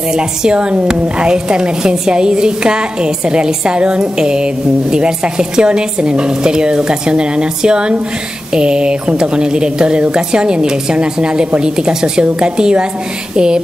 En relación a esta emergencia hídrica eh, se realizaron eh, diversas gestiones en el Ministerio de Educación de la Nación, eh, junto con el director de Educación y en Dirección Nacional de Políticas Socioeducativas,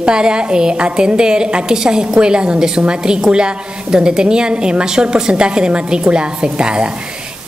para atender aquellas escuelas donde su matrícula, donde tenían mayor porcentaje de matrícula afectada.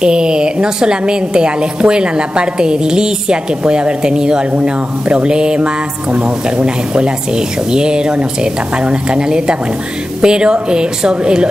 Eh, no solamente a la escuela en la parte edilicia, que puede haber tenido algunos problemas, como que algunas escuelas se llovieron o se taparon las canaletas, bueno, pero eh,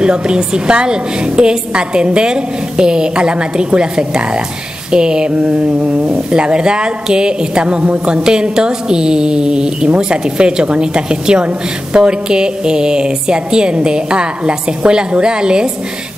lo, principal es atender eh, a la matrícula afectada. Em, la verdad que estamos muy contentos y, muy satisfechos con esta gestión porque eh, se atiende a las escuelas rurales,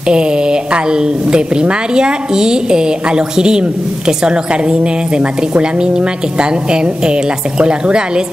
eh, al de primaria y eh, a los JIRIM, que son los jardines de matrícula mínima que están en las escuelas rurales,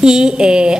y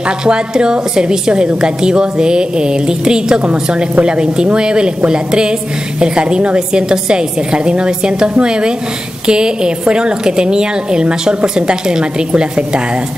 a cuatro servicios educativos del distrito, como son la Escuela 29, la Escuela 3, el Jardín 906 y el Jardín 909 que eh, fueron los que tenían el mayor porcentaje de matrícula afectadas.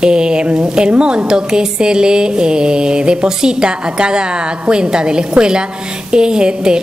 Eh, el monto que se le eh, deposita a cada cuenta de la escuela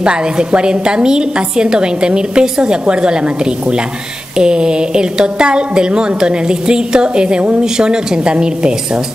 va desde 40 mil a 120 mil pesos de acuerdo a la matrícula. el total del monto en el distrito es de 1.080.000 pesos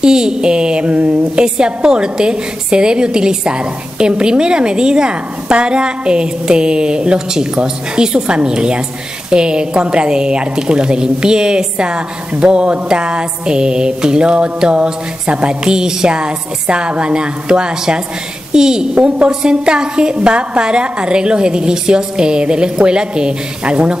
y em, ese aporte se debe utilizar en primera medida para este, los chicos y sus familias. Eh, compra de artículos de limpieza, botas, eh, pilotos, zapatillas, sábanas, toallas y un porcentaje va para arreglos edilicios eh, de la escuela que algunos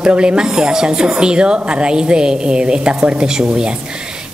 problemas que hayan sufrido a raíz de estas fuertes lluvias.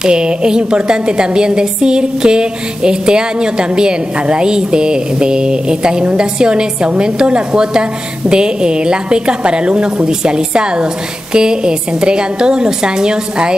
Eh, es importante también decir que este año también, a raíz de, estas inundaciones, se aumentó la cuota de eh, las becas para alumnos judicializados, que eh, se entregan todos los años a,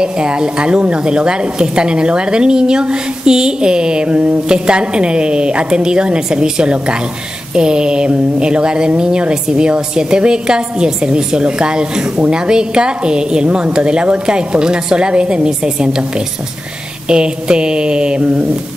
alumnos del hogar que están en el hogar del niño y que están atendidos en el servicio local. el hogar del niño recibió siete becas y el servicio local una beca y el monto de la beca es por una sola vez de 1.600 pesos. Este,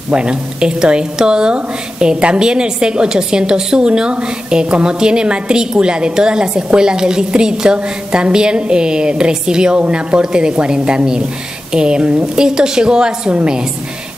bueno, esto es todo. Eh, también el SEC 801, eh, como tiene matrícula de todas las escuelas del distrito, también eh, recibió un aporte de 40 mil. esto llegó hace un mes.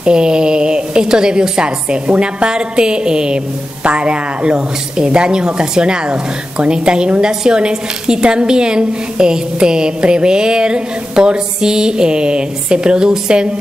Eh, esto debe usarse una parte eh, para los eh, daños ocasionados con estas inundaciones y también este, prever por si se producen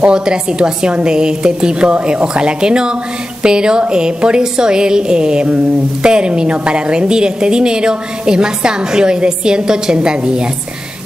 otra situación de este tipo, ojalá que no, pero por eso el término para rendir este dinero es más amplio, es de 180 días.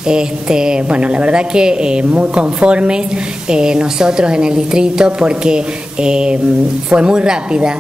Este, bueno, la verdad que eh, muy conformes eh, nosotros en el distrito porque eh, fue muy rápida,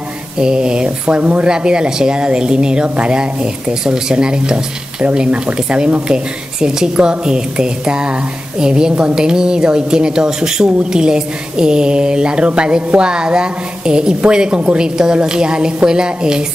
fue muy rápida la llegada del dinero para este, solucionar estos problemas, porque sabemos que si el chico este, está bien contenido y tiene todos sus útiles, la ropa adecuada y puede concurrir todos los días a la escuela, es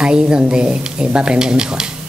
ahí donde va a aprender mejor.